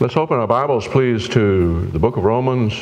Let's open our Bibles, please, to the book of Romans,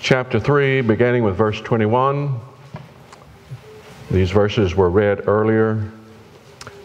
chapter 3, beginning with verse 21. These verses were read earlier.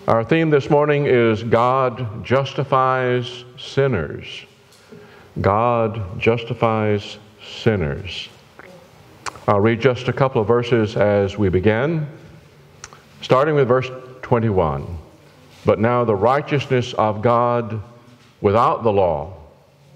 Our theme this morning is God justifies sinners. God justifies sinners. I'll read just a couple of verses as we begin, starting with verse 21. But now the righteousness of God without the law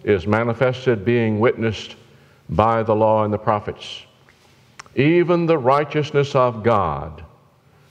is manifested, being witnessed by the law and the prophets. Even the righteousness of God,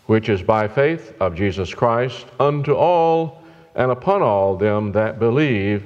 which is by faith of Jesus Christ, unto all and upon all them that believe,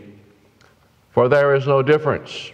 for there is no difference.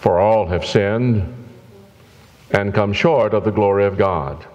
For all have sinned and come short of the glory of God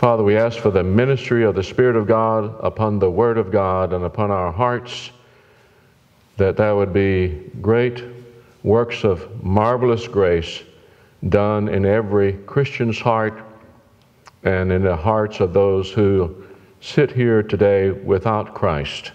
Father, we ask for the ministry of the Spirit of God upon the Word of God and upon our hearts, that there would be great works of marvelous grace done in every Christian's heart and in the hearts of those who sit here today without Christ.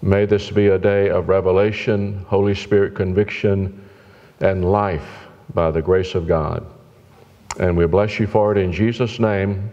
May this be a day of revelation, Holy Spirit conviction, and life by the grace of God. And we bless you for it in Jesus' name.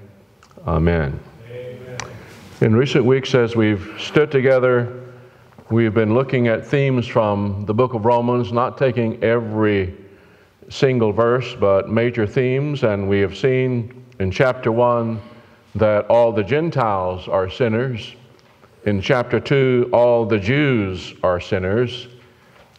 Amen. In recent weeks, as we've stood together, we've been looking at themes from the book of Romans, not taking every single verse, but major themes. And we have seen in chapter 1 that all the Gentiles are sinners. In chapter 2, all the Jews are sinners.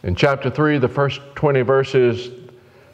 In chapter 3, the first 20 verses,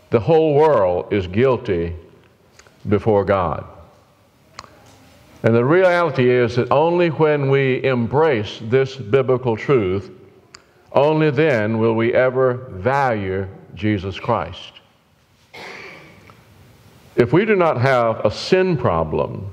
the whole world is guilty before God. And the reality is that only when we embrace this biblical truth, only then will we ever value Jesus Christ. If we do not have a sin problem,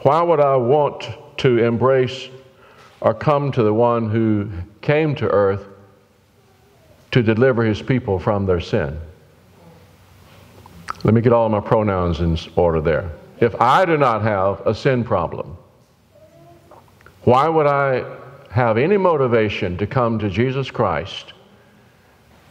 why would I want to embrace or come to the one who came to earth to deliver his people from their sin? Let me get all my pronouns in order there if I do not have a sin problem, why would I have any motivation to come to Jesus Christ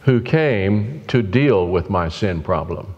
who came to deal with my sin problem?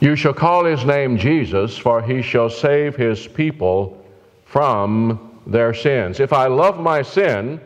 You shall call his name Jesus, for he shall save his people from their sins. If I love my sin,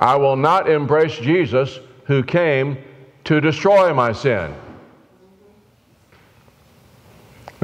I will not embrace Jesus who came to destroy my sin.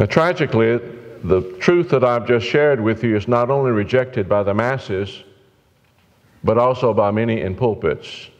Now, tragically, the truth that I've just shared with you is not only rejected by the masses, but also by many in pulpits.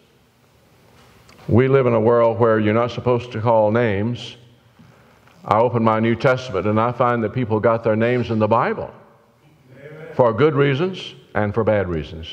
We live in a world where you're not supposed to call names. I open my New Testament and I find that people got their names in the Bible Amen. for good reasons and for bad reasons.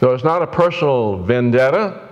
So it's not a personal vendetta.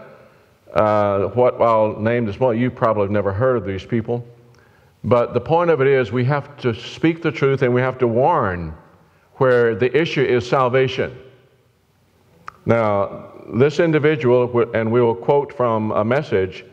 Uh, what I'll name this morning, you probably have never heard of these people. But the point of it is, we have to speak the truth and we have to warn where the issue is salvation. Now, this individual, and we will quote from a message,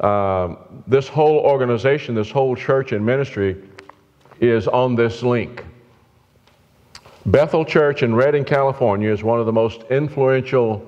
uh, this whole organization, this whole church and ministry is on this link. Bethel Church in Redding, California is one of the most influential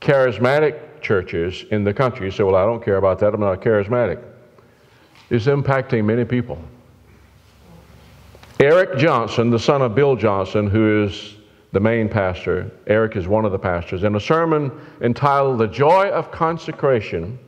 charismatic churches in the country. You say, well, I don't care about that, I'm not charismatic is impacting many people. Eric Johnson, the son of Bill Johnson, who is the main pastor, Eric is one of the pastors, in a sermon entitled The Joy of Consecration,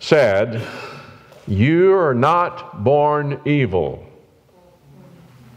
said, You are not born evil.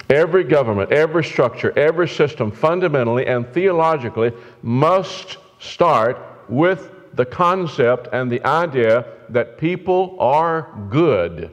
Every government, every structure, every system, fundamentally and theologically, must start with the concept and the idea that people are good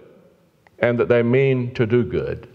and that they mean to do good.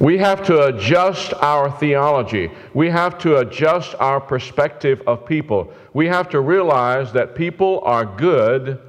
We have to adjust our theology. We have to adjust our perspective of people. We have to realize that people are good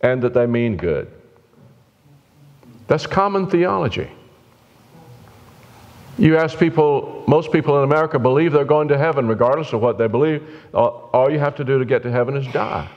and that they mean good. That's common theology. You ask people, most people in America believe they're going to heaven regardless of what they believe. All you have to do to get to heaven is die.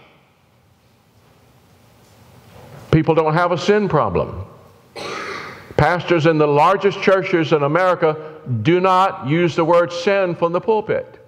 People don't have a sin problem. Pastors in the largest churches in America do not use the word sin from the pulpit.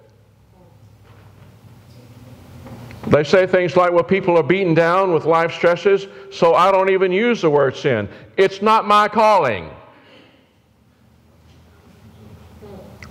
They say things like, well, people are beaten down with life stresses, so I don't even use the word sin. It's not my calling.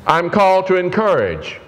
I'm called to encourage.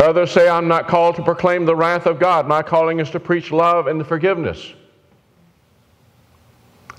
Others say, I'm not called to proclaim the wrath of God. My calling is to preach love and forgiveness.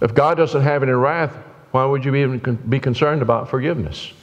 If God doesn't have any wrath, why would you even be concerned about forgiveness?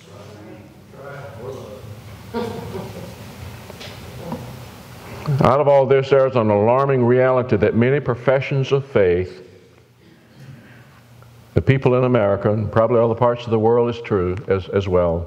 Out of all this, there's an alarming reality that many professions of faith, the people in America, and probably other parts of the world is true as, as well,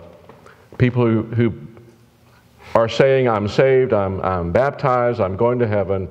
people who, who are saying, I'm saved, I'm, I'm baptized, I'm going to heaven,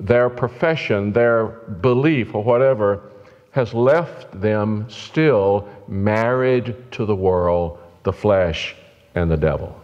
their profession, their belief, or whatever, has left them still married to the world, the flesh, and the devil.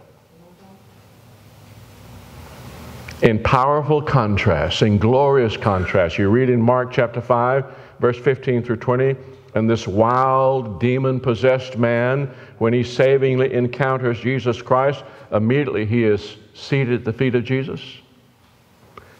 In powerful contrast, in glorious contrast, you read in Mark chapter 5, verse 15 through 20, and this wild, demon possessed man, when he savingly encounters Jesus Christ, immediately he is seated at the feet of Jesus.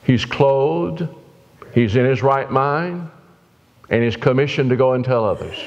He's clothed, he's in his right mind, and he's commissioned to go and tell others.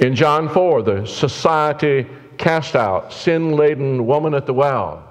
In John 4, the society cast out, sin laden woman at the well.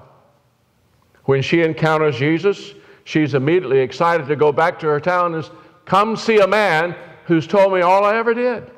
When she encounters Jesus, she's immediately excited to go back to her town and come see a man who's told me all I ever did.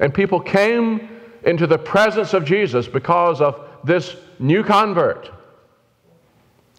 And people came into the presence of Jesus because of this new convert.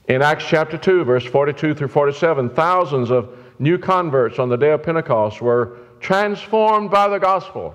In Acts chapter 2, verse 42 through 47, thousands of new converts on the day of Pentecost were transformed by the gospel.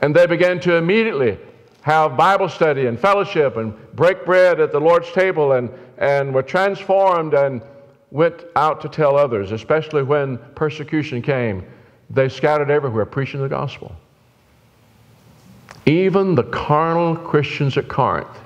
And they began to immediately have Bible study and fellowship and break bread at the Lord's table and, and were transformed and went out to tell others, especially when persecution came. They scattered everywhere preaching the gospel. Even the carnal Christians at Corinth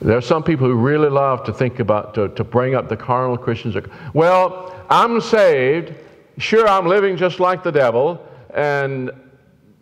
there are some people who really love to think about, to, to bring up the carnal Christians. Well, I'm saved. Sure, I'm living just like the devil, and,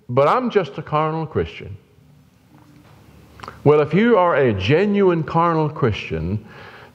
but I'm just a carnal Christian. Well, if you are a genuine carnal Christian,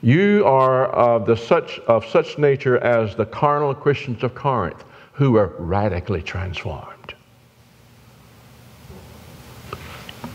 you are of, the such, of such nature as the carnal Christians of Corinth, who were radically transformed.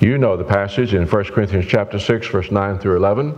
You know the passage in 1 Corinthians chapter 6, verse 9 through 11.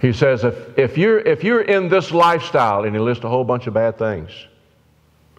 He says, if, if, you're, if you're in this lifestyle, and he lists a whole bunch of bad things,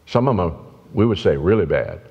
some of them we would say really bad.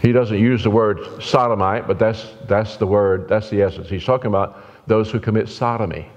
He doesn't use the word sodomite, but that's, that's the word, that's the essence. He's talking about those who commit sodomy,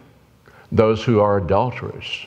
those who are adulterers.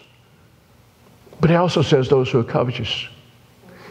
But he also says those who are covetous.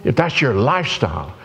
If that's your lifestyle,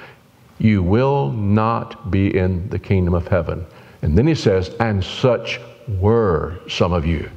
you will not be in the kingdom of heaven. And then he says, and such were some of you,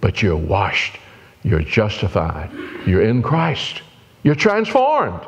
but you're washed, you're justified, you're in Christ, you're transformed.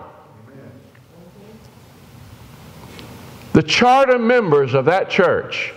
The charter members of that church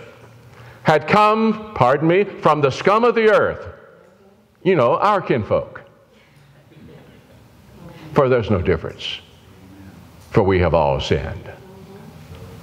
had come, pardon me, from the scum of the earth. You know, our kinfolk. For there's no difference. For we have all sinned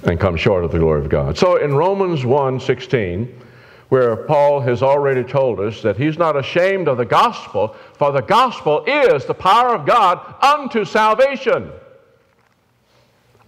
and come short of the glory of God. So in Romans 1 16, where Paul has already told us that he's not ashamed of the gospel, for the gospel is the power of God unto salvation,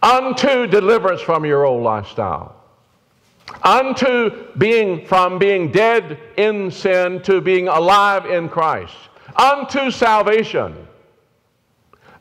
unto deliverance from your old lifestyle, unto being from being dead in sin to being alive in Christ, unto salvation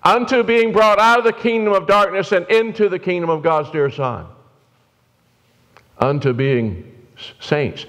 unto being brought out of the kingdom of darkness and into the kingdom of God's dear Son, unto being saints.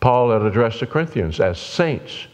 Paul had addressed the Corinthians as saints.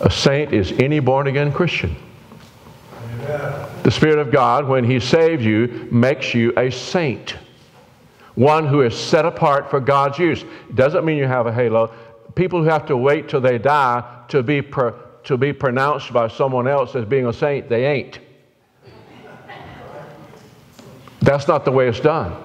A saint is any born again Christian. The Spirit of God, when He saves you, makes you a saint. One who is set apart for God's use. Doesn't mean you have a halo. People who have to wait till they die to be per, to be pronounced by someone else as being a saint, they ain't. That's not the way it's done.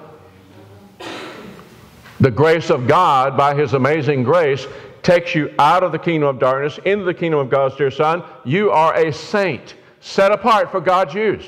The grace of God, by His amazing grace, takes you out of the kingdom of darkness into the kingdom of God's dear Son. You are a saint, set apart for God's use.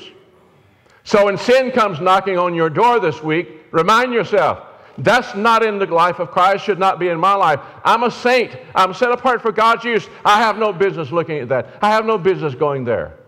So when sin comes knocking on your door this week, remind yourself, that's not in the life of Christ, should not be in my life. I'm a saint. I'm set apart for God's use. I have no business looking at that. I have no business going there.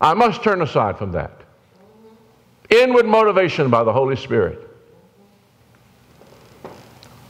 I must turn aside from that. Inward motivation by the Holy Spirit.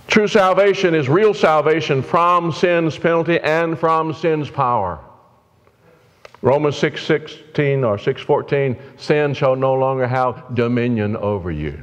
True salvation is real salvation from sin's penalty and from sin's power. Romans 6 16 or 6 14, sin shall no longer have dominion over you.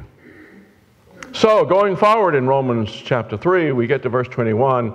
So, going forward in Romans chapter 3, we get to verse 21,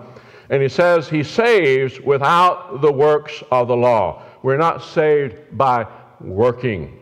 and he says, He saves without the works of the law. We're not saved by working,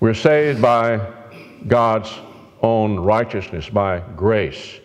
we're saved by God's own righteousness, by grace,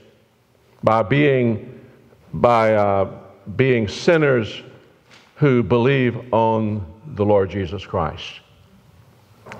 by being, by, uh, being sinners who believe on the Lord Jesus Christ.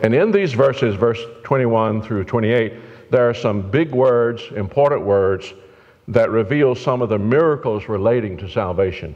And in these verses, verse 21 through 28, there are some big words, important words, that reveal some of the miracles relating to salvation.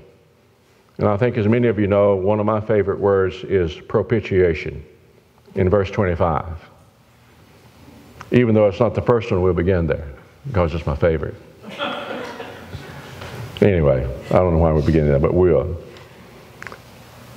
And I think, as many of you know, one of my favorite words is propitiation in verse 25. Even though it's not the first one, we'll begin there because it's my favorite. anyway, I don't know why we're beginning there, but we will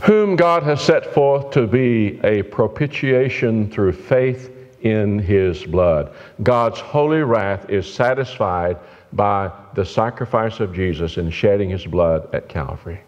whom God has set forth to be a propitiation through faith in his blood. God's holy wrath is satisfied by the sacrifice of Jesus in shedding his blood at Calvary.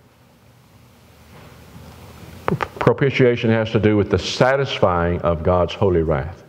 Propitiation has to do with the satisfying of God's holy wrath.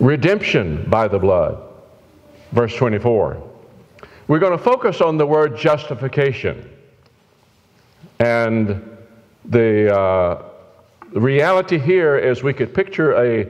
Redemption by the blood. Verse 24. We're going to focus on the word justification. And the, uh, reality here is we could picture a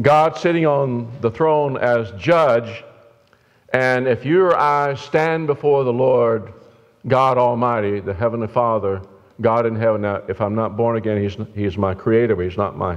God sitting on the throne as judge, and if you or I stand before the Lord, God Almighty, the Heavenly Father, God in heaven, now, if I'm not born again, he's, he's my creator, he's not my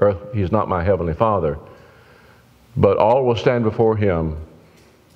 earth, he's not my Heavenly Father. But all will stand before him,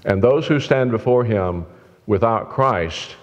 and those who stand before him without Christ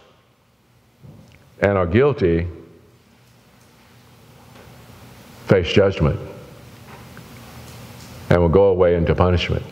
and are guilty face judgment and will go away into punishment.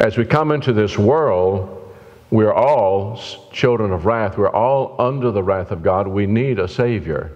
As we come into this world, we're all children of wrath. We're all under the wrath of God. We need a Savior.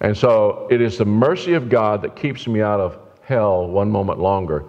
And so it is the mercy of God that keeps me out of hell one moment longer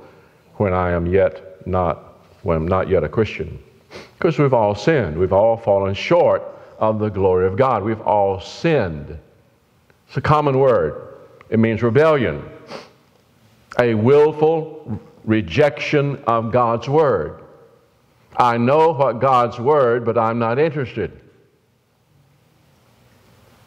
when I am yet not, when I'm not yet a Christian. Because we've all sinned. We've all fallen short of the glory of God. We've all sinned. It's a common word. It means rebellion, a willful rejection of God's word. I know what God's word, but I'm not interested.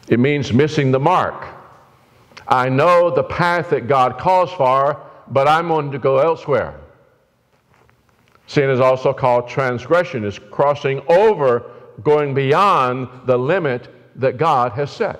It means missing the mark. I know the path that God calls for, but I'm going to go elsewhere. Sin is also called transgression, it's crossing over going beyond the limit that God has set.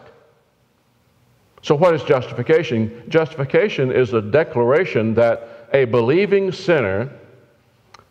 So, what is justification? Justification is a declaration that a believing sinner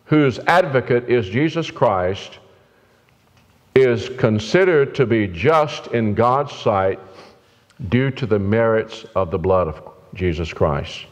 whose advocate is Jesus Christ is considered to be just in God's sight due to the merits of the blood of Jesus Christ.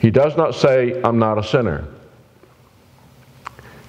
He does not say, I'm not a sinner.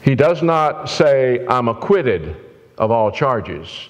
He does not say, I'm acquitted of all charges.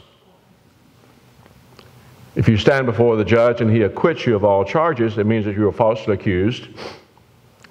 If you stand before the judge and he acquits you of all charges, it means that you are falsely accused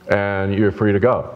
and you're free to go.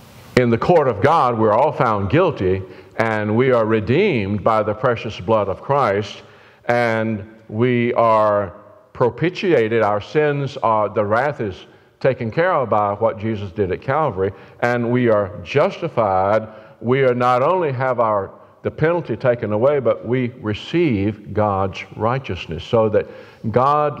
In the court of God, we're all found guilty and we are redeemed by the precious blood of Christ and we are propitiated. Our sins are, the wrath is taken care of by what Jesus did at Calvary, and we are justified. We are not only have our the penalty taken away, but we receive God's righteousness, so that God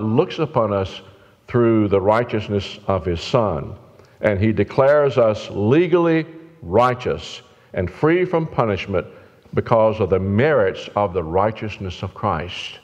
looks upon us through the righteousness of His Son, and He declares us legally righteous and free from punishment because of the merits of the righteousness of Christ.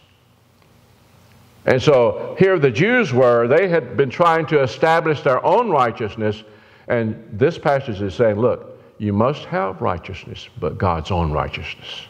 And so here the Jews were, they had been trying to establish their own righteousness, And this passage is saying, look, you must have righteousness, but God's own righteousness.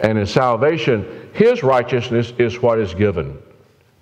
And in salvation, His righteousness is what is given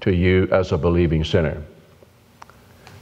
to you as a believing sinner.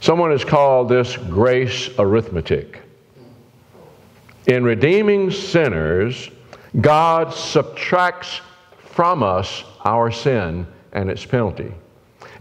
Someone has called this grace arithmetic. In redeeming sinners, God subtracts from us our sin and its penalty.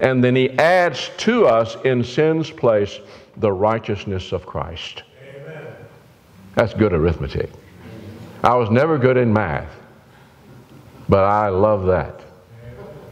And then He adds to us in sin's place the righteousness of Christ. Amen. That's good arithmetic. I was never good in math, but I love that.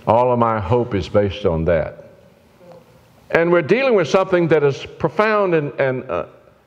All of my hope is based on that. And we're dealing with something that is profound and, and uh,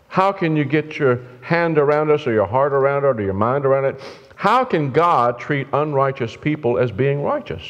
how can you get your hand around us or your heart around it or your mind around it? How can God treat unrighteous people as being righteous?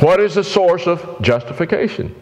What is the source of justification?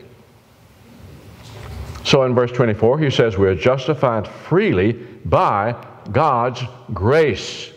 So in verse 24, he says, We are justified freely by God's grace.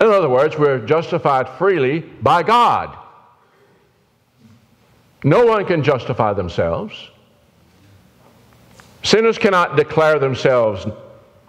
In other words, we're justified freely by God. No one can justify themselves. Sinners cannot declare themselves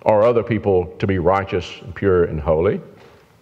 or other people to be righteous and pure and holy.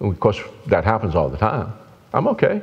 Of course, that happens all the time. I'm okay.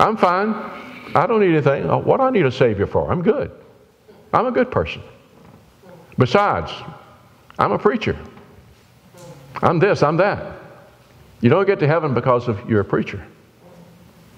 I'm fine. I don't need anything. Uh, what do I need a Savior for? I'm good. I'm a good person. Besides, I'm a preacher. I'm this, I'm that. You don't get to heaven because of you're a preacher.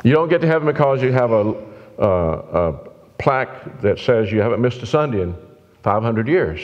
You don't get to heaven because you have a, a, a plaque that says you haven't missed a Sunday in 500 years.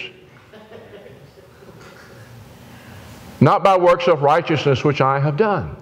Not by works of righteousness which I have done.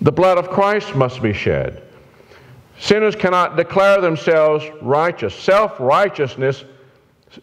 The blood of Christ must be shed. Sinners cannot declare themselves righteous. Self righteousness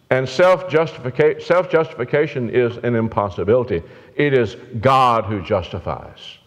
and self justification is an impossibility. It is God who justifies.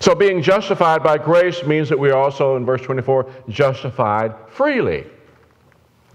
So, being justified by grace means that we are also, in verse 24, justified freely.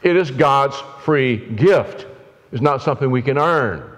It is God's free gift. It's not something we can earn,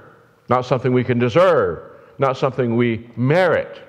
not something we can deserve, not something we merit.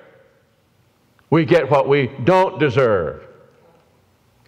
We get what we don't deserve.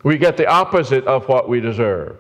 We get the opposite of what we deserve.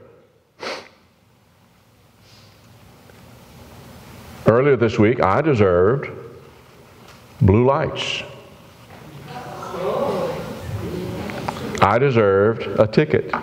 Earlier this week, I deserved blue lights. I deserved a ticket.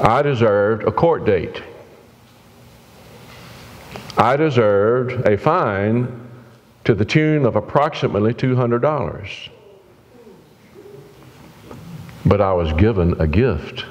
I deserved a court date. I deserved a fine to the tune of approximately $200. But I was given a gift.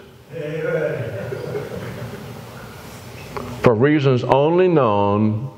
For reasons only known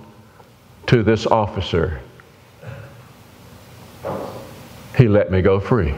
to this officer, he let me go free.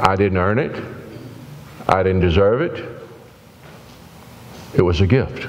I didn't earn it. I didn't deserve it. It was a gift.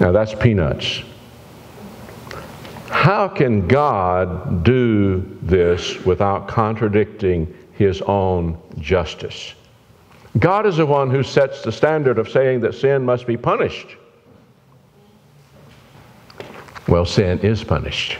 Now that's peanuts. How can God do this without contradicting his own justice? God is the one who sets the standard of saying that sin must be punished. Well, sin is punished.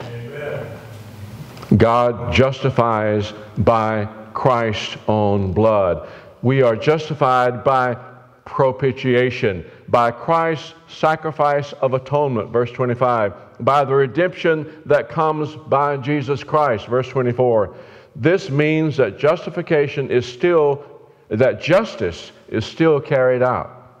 God justifies by Christ's own blood. We are justified by propitiation, by Christ's sacrifice of atonement, verse 25, by the redemption that comes by Jesus Christ, verse 24. This means that justification is still, that justice is still carried out.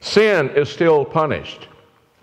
Sin is still punished.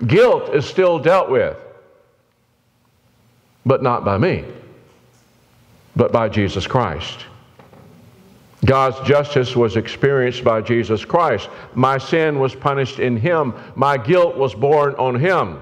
Guilt is still dealt with. But not by me, but by Jesus Christ. God's justice was experienced by Jesus Christ. My sin was punished in Him. My guilt was borne on Him.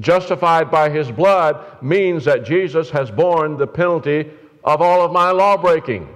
Justified by His blood means that Jesus has borne the penalty of all of my law breaking.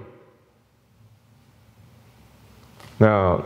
Now,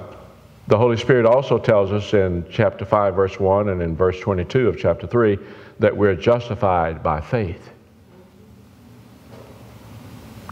the Holy Spirit also tells us in chapter 5, verse 1, and in verse 22 of chapter 3 that we're justified by faith.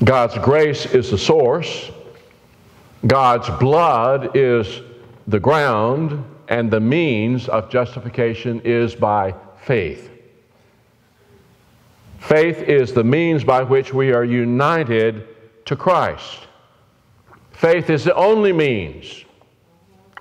God's grace is the source. God's blood is the ground, and the means of justification is by faith. Faith is the means by which we are united to Christ. Faith is the only means.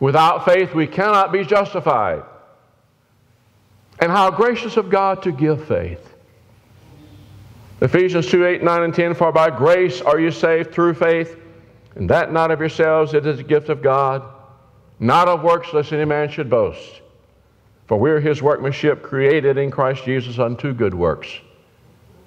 Without faith, we cannot be justified. And how gracious of God to give faith. Ephesians 2 8, 9, and 10 For by grace are you saved through faith, and that not of yourselves, it is a gift of God, not of works, lest any man should boast. For we are his workmanship, created in Christ Jesus unto good works,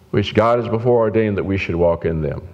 which God has before ordained that we should walk in them.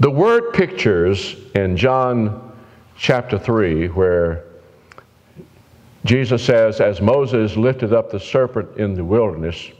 The word pictures in John chapter 3, where Jesus says, As Moses lifted up the serpent in the wilderness,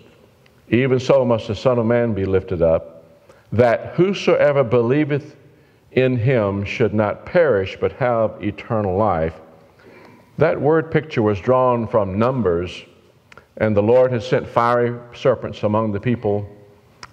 even so must the Son of Man be lifted up, that whosoever believeth in him should not perish but have eternal life. That word picture was drawn from Numbers, and the Lord had sent fiery serpents among the people,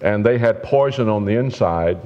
and they had poison on the inside,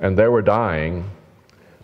and they were dying.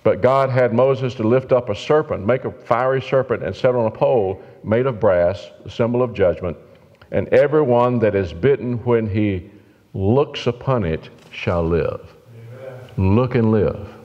But God had Moses to lift up a serpent, make a fiery serpent, and set on a pole made of brass, the symbol of judgment and everyone that is bitten when he looks upon it shall live. Amen. Look and live.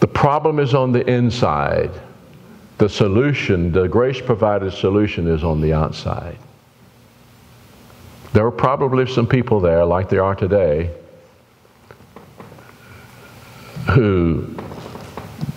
The problem is on the inside. The solution, the grace provided solution, is on the outside. There are probably some people there, like there are today, who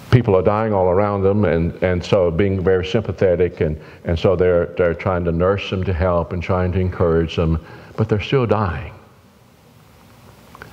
people are dying all around them, and, and so being very sympathetic, and, and so they're, they're trying to nurse them to help and trying to encourage them, but they're still dying.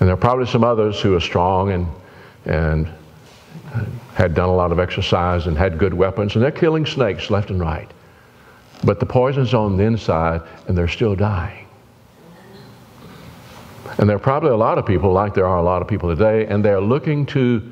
And there are probably some others who are strong and, and had done a lot of exercise and had good weapons, and they're killing snakes left and right. But the poison's on the inside, and they're still dying. And there are probably a lot of people, like there are a lot of people today, and they're looking to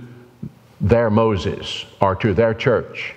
their Moses or to their church.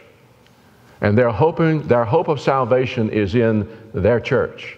And they're hoping, their hope of salvation is in their church.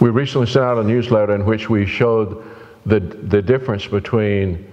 We recently sent out a newsletter in which we showed the, the difference between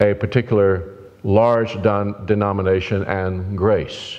a particular large denomination and grace.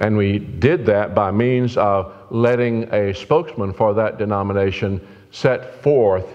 And we did that by means of letting a spokesman for that denomination set forth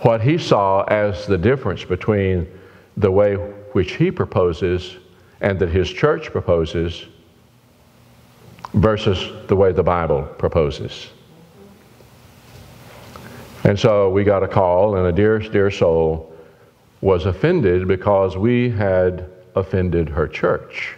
what he saw as the difference between the way which he proposes and that his church proposes versus the way the Bible proposes. And so we got a call, and a dear, dear soul was offended because we had offended her church.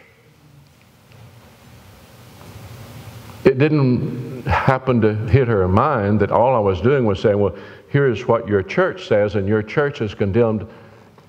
It didn't happen to hit her mind that all I was doing was saying, well, here's what your church says, and your church has condemned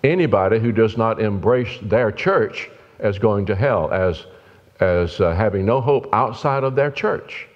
anybody who does not embrace their church as going to hell, as, as uh, having no hope outside of their church.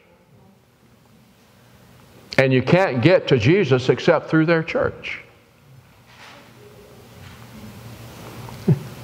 And you can't get to Jesus except through their church.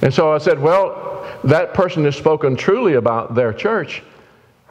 And so I said, well, that person has spoken truly about their church.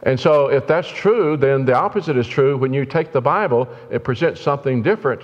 And so, if that's true, then the opposite is true. When you take the Bible, it presents something different.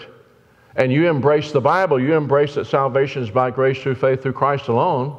And you embrace the Bible, you embrace that salvation is by grace through faith through Christ alone.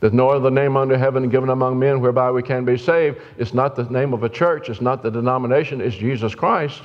There's no other name under heaven given among men whereby we can be saved. It's not the name of a church, it's not the denomination, it's Jesus Christ.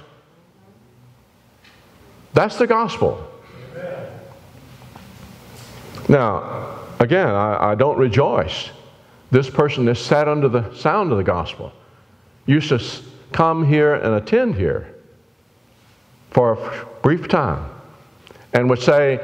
That's the gospel. Amen. Now, again, I, I don't rejoice this person that sat under the sound of the gospel used to come here and attend here for a brief time and would say,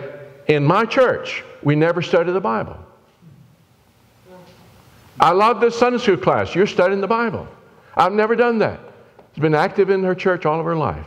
In my church, we never study the Bible. I love this Sunday school class. You're studying the Bible. I've never done that. She's been active in her church all of her life.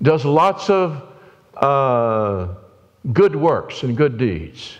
Does lots of uh, good works and good deeds.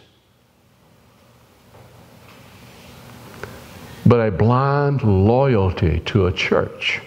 but a blind loyalty to a church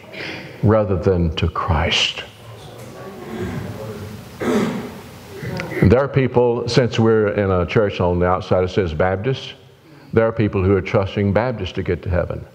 rather than to Christ. There are people, since we're in a church on the outside that says Baptist, there are people who are trusting Baptists to get to heaven.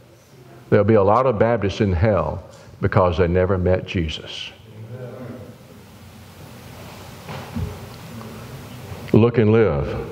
There'll be a lot of Baptists in hell because they never met Jesus. Look and live.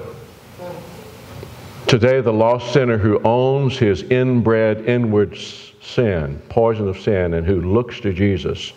Today, the lost sinner who owns his inbred inward sin, poison of sin, and who looks to Jesus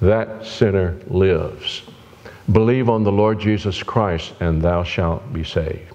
that sinner lives. Believe on the Lord Jesus Christ, and thou shalt be saved.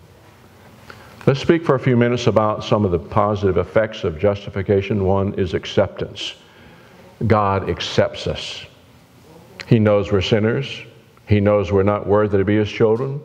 Let's speak for a few minutes about some of the positive effects of justification. One is acceptance. God accepts us. He knows we're sinners. He knows we're not worthy to be His children.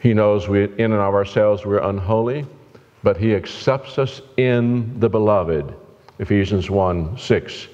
He knows we, in and of ourselves we're unholy, but He accepts us in the beloved. Ephesians 1 6.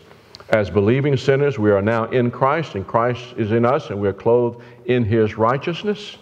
As believing sinners, we are now in Christ, and Christ is in us, and we are clothed in His righteousness.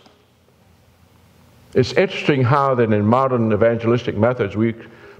It's interesting how that in modern evangelistic methods we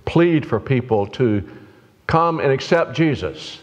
plead for people to come and accept Jesus.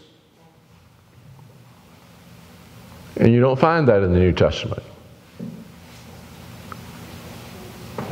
And you don't find that in the New Testament.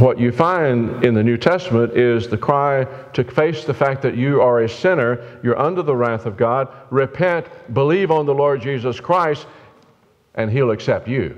What you find in the New Testament is the cry to face the fact that you are a sinner, you're under the wrath of God, repent, believe on the Lord Jesus Christ, and He'll accept you.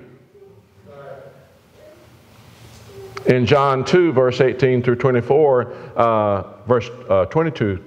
In John 2, verse 18 through 24, uh, verse uh, 22,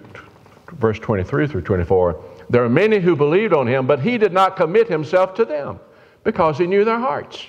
verse 23 through 24, there are many who believed on him, but he did not commit himself to them because he knew their hearts.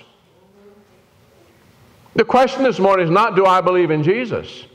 The question this morning is not do I believe in Jesus,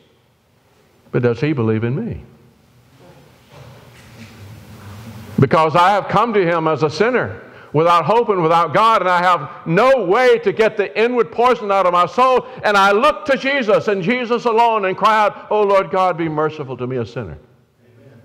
but does he believe in me? Because I have come to him as a sinner without hope and without God, and I have no way to get the inward poison out of my soul, and I look to Jesus and Jesus alone and cry out, Oh Lord God, be merciful to me, a sinner. Amen.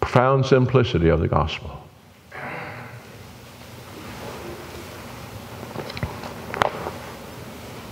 Profound simplicity of the gospel.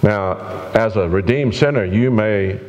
Now, as a redeemed sinner, you may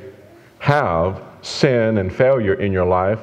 have sin and failure in your life.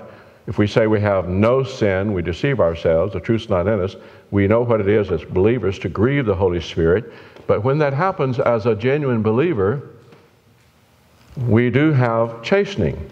If we say we have no sin, we deceive ourselves, the truth's not in us. We know what it is as believers to grieve the Holy Spirit. But when that happens as a genuine believer, we do have chastening.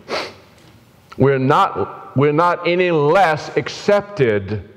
We're not, we're not any less accepted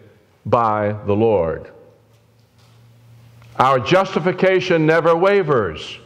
by the Lord. Our justification never wavers.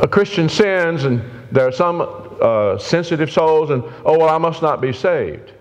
A Christian sins and there are some uh, sensitive souls, and oh, well, I must not be saved.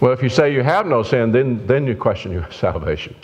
Well, if you say you have no sin, then, then you question your salvation.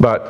But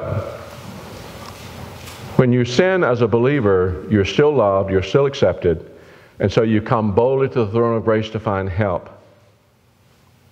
when you sin as a believer, you're still loved, you're still accepted, and so you come boldly to the throne of grace to find help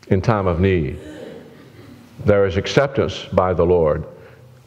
in time of need. There is acceptance by the Lord.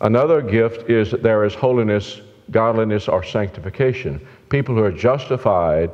Another gift is that there is holiness, godliness, or sanctification. People who are justified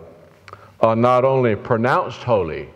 are not only pronounced holy,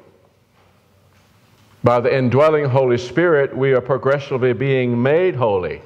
by the indwelling Holy Spirit, we are progressively being made holy.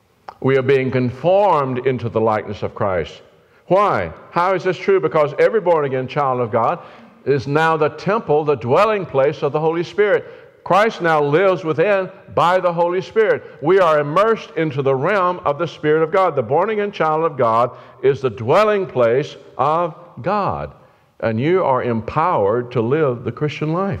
We are being conformed into the likeness of Christ. Why? How is this true? Because every born again child of God is now the temple, the dwelling place of the Holy Spirit. Christ now lives within by the Holy Spirit. We are immersed into the realm of the Spirit of God. The born again child of God is the dwelling place of God. And you are empowered to live the Christian life.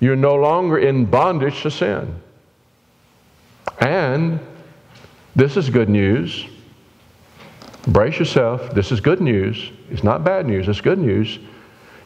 You're no longer in bondage to sin. And this is good news. Brace yourself. This is good news. It's not bad news, it's good news.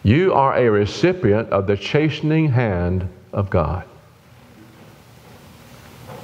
You are a recipient of the chastening hand of God.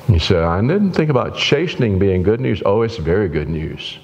You say, I didn't think about chastening being good news. Oh, it's very good news.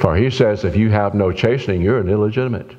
For he says, if you have no chastening, you're an illegitimate.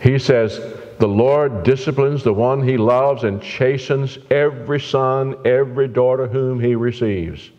He says, the Lord disciplines the one he loves and chastens every son, every daughter whom he receives.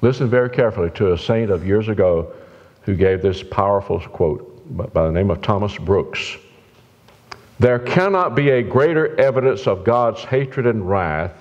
Listen very carefully to a saint of years ago who gave this powerful quote by the name of Thomas Brooks. There cannot be a greater evidence of God's hatred and wrath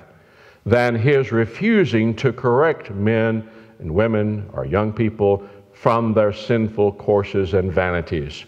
than his refusing to correct men and women or young people from their sinful courses and vanities.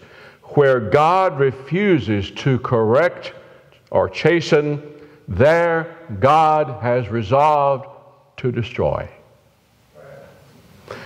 Where God refuses to correct or chasten, there God has resolved to destroy.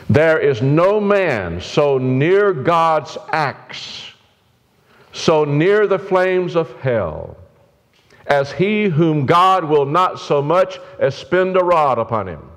There is no man so near God's axe, so near the flames of hell, as he whom God will not so much as spend a rod upon him.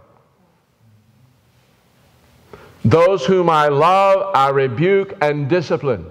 Those whom I love, I rebuke and discipline.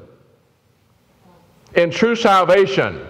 In true salvation,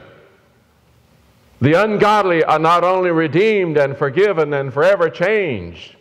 the ungodly are not only redeemed and forgiven and forever changed,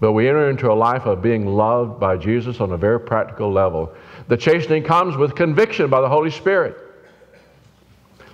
but we enter into a life of being loved by Jesus on a very practical level. The chastening comes with conviction by the Holy Spirit.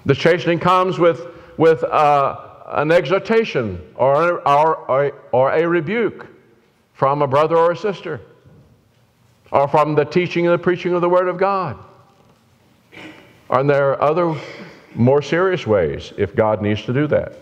The chastening comes with, with uh, an exhortation or, or, or, or a rebuke from a brother or a sister, or from the teaching and the preaching of the Word of God. Are there other more serious ways if God needs to do that?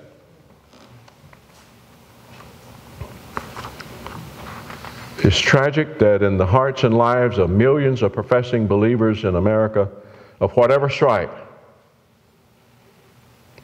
It's tragic that in the hearts and lives of millions of professing believers in America of whatever stripe,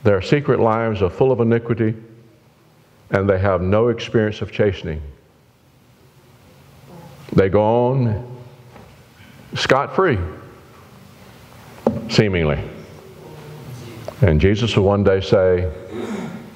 their secret lives are full of iniquity and they have no experience of chastening. They go on scot free, seemingly. And Jesus will one day say,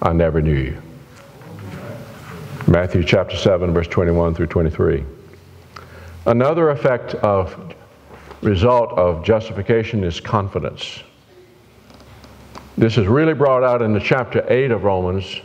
I never knew you. Matthew chapter 7, verse 21 through 23. Another effect of result of justification is confidence. This is really brought out in the chapter 8 of Romans.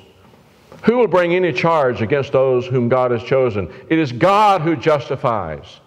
Who will bring any charge against those whom God has chosen? It is God who justifies.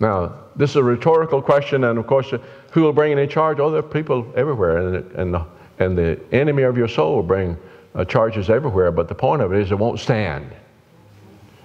Now, this is a rhetorical question, and of course, who will bring any charge? Oh, there are people everywhere, and, and, and the enemy of your soul will bring uh, charges everywhere, but the point of it is it won't stand.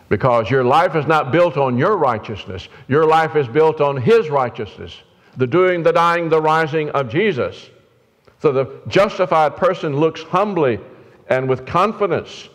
Because your life is not built on your righteousness, your life is built on His righteousness, the doing, the dying, the rising of Jesus. So the justified person looks humbly and with confidence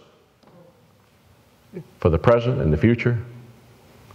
for the present and the future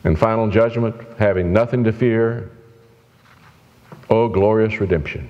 and final judgment, having nothing to fear. Oh, glorious redemption!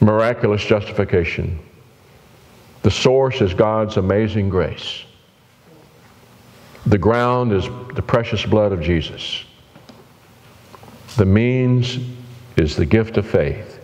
Miraculous justification. The source is God's amazing grace. The ground is the precious blood of Jesus. The means is the gift of faith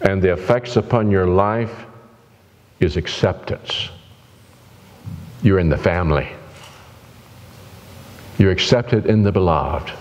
and the effects upon your life is acceptance. You're in the family. You're accepted in the beloved.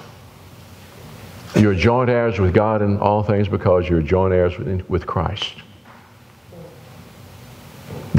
You're joint heirs with God in all things because you're joint heirs with, Christ.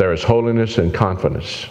There is holiness and confidence.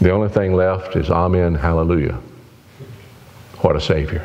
The only thing left is Amen, Hallelujah. What a Savior.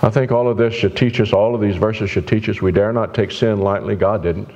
I think all of this should teach us, all of these verses should teach us we dare not take sin lightly. God didn't.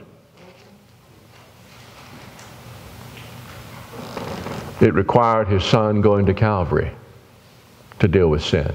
It required his son going to Calvary to deal with sin.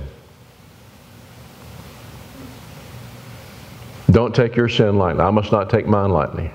Don't take your sin lightly. I must not take mine lightly.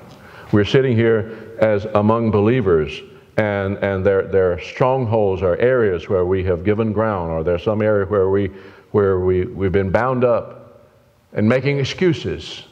We're sitting here as among believers, and, and there, there are strongholds or areas where we have given ground, or there's some area where we where we, we've been bound up and making excuses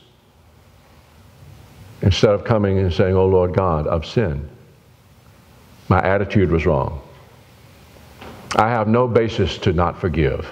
instead of coming and saying, Oh Lord God, I've sinned. My attitude was wrong. I have no basis to not forgive.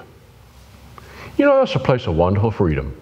You know, that's a place of wonderful freedom.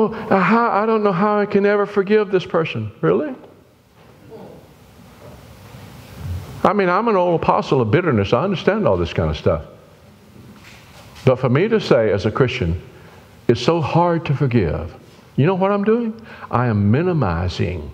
Oh, I don't know how I can ever forgive this person. Really? I mean, I'm an old apostle of bitterness. I understand all this kind of stuff. But for me to say as a Christian, it's so hard to forgive. You know what I'm doing? I am minimizing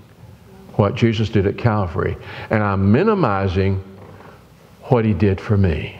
what Jesus did at Calvary, and I'm minimizing what he did for me.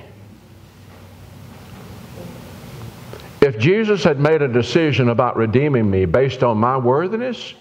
If Jesus had made a decision about redeeming me based on my worthiness,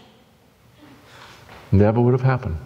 never would have happened.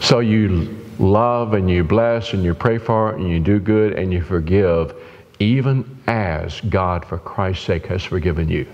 So you love and you bless and you pray for and you do good and you forgive, even as God, for Christ's sake, has forgiven you.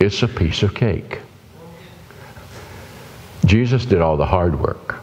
It's a piece of cake. Jesus did all the hard work.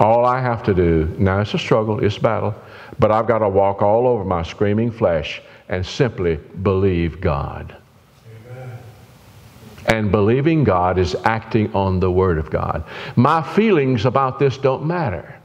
All I have to do, now it's a struggle, it's a battle, but I've got to walk all over my screaming flesh and simply believe God. And believing God is acting on the Word of God. My feelings about this don't matter.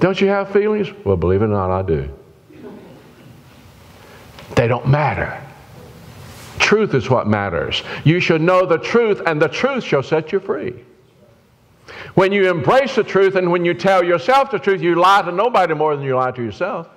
Don't you have feelings? Well, believe it or not, I do. They don't matter. Truth is what matters. You should know the truth, and the truth shall set you free. When you embrace the truth and when you tell yourself the truth, you lie to nobody more than you lie to yourself.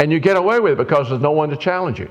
And you get away with it because there's no one to challenge you.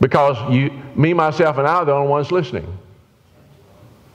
Because you, me, myself, and I are the only ones listening.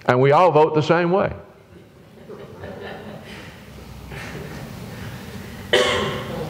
And we all vote the same way.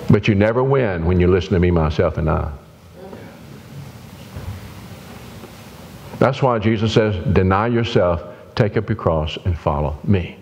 but you never win when you listen to me, myself, and I. That's why Jesus says, deny yourself, take up your cross, and follow me.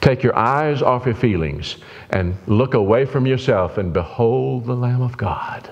Take your eyes off your feelings and look away from yourself and behold the Lamb of God.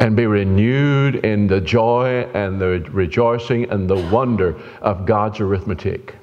And be renewed in the joy and the rejoicing and the wonder of God's arithmetic.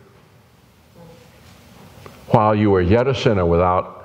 While you were yet a sinner without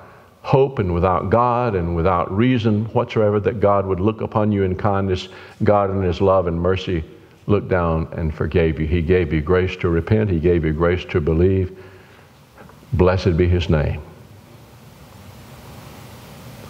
hope and without God and without reason whatsoever that God would look upon you in kindness, God in His love and mercy looked down and forgave you. He gave you grace to repent, He gave you grace to believe. Blessed be His name.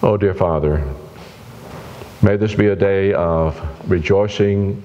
Oh, dear Father, may this be a day of rejoicing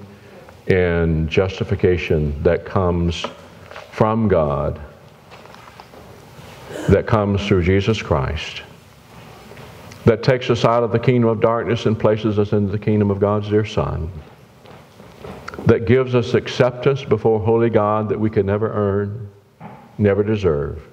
in justification that comes from God, that comes through Jesus Christ that takes us out of the kingdom of darkness and places us into the kingdom of God's dear Son, that gives us acceptance before holy God that we could never earn, never deserve,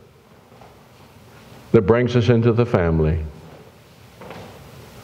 that brings us into the family,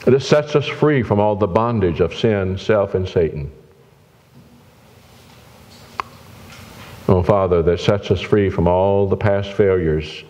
that sets us free from all the bondage of sin, self, and Satan. Oh, Father, that sets us free from all the past failures,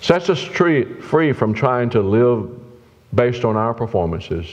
sets us free from trying to live based on our performances.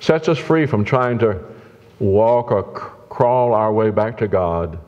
Sets us free from trying to walk or crawl our way back to God,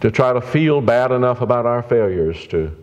to try to feel bad enough about our failures to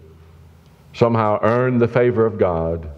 somehow earn the favor of God.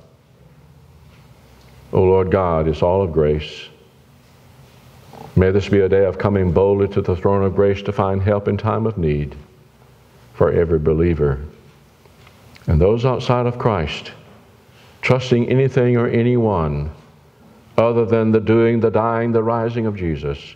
Oh Lord God, it's all of grace. May this be a day of coming boldly to the throne of grace to find help in time of need for every believer. And those outside of Christ, trusting anything or anyone other than the doing, the dying, the rising of Jesus.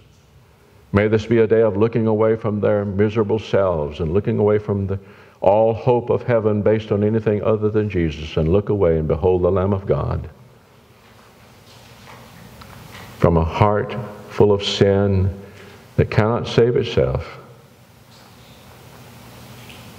May this be a day of looking away from their miserable selves and looking away from the, all hope of heaven based on anything other than Jesus and look away and behold the Lamb of God. From a heart full of sin that cannot save itself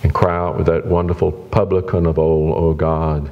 and cry out with that wonderful publican of old, O oh God,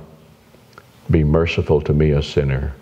be merciful to me, a sinner.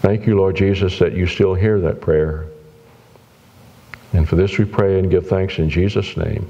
Thank you, Lord Jesus, that you still hear that prayer. And for this we pray and give thanks in Jesus' name.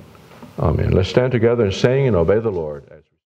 Amen. Let's stand together and sing and obey the Lord.